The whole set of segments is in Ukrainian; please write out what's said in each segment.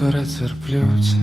перетерплють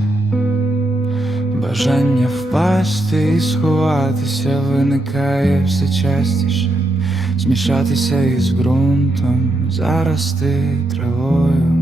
бажання впасти і сховатися, виникає все частіше, змішатися із ґрунтом, зарости травою.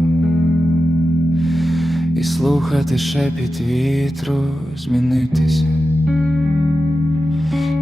І слухати шепіт вітру змінитися,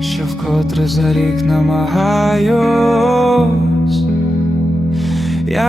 що вкотре за рік намагаю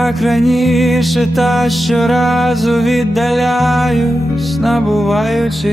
як раніше, та щоразу віддаляюсь, набуваючи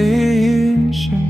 інше.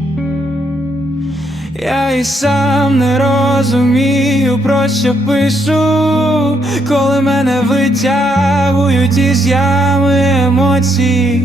Я і сам не розумію, про що пишу, коли мене витягують із ями емоцій,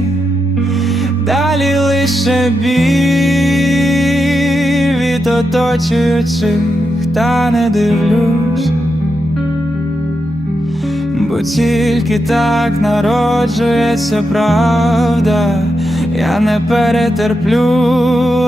далі лише біль від оточуючих, та не дивлюсь, бо тільки так народжується правда. Я не перетерплю,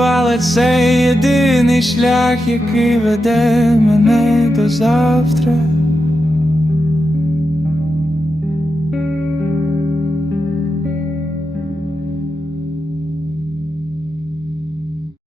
але це єдиний шлях, який веде мене до завтра.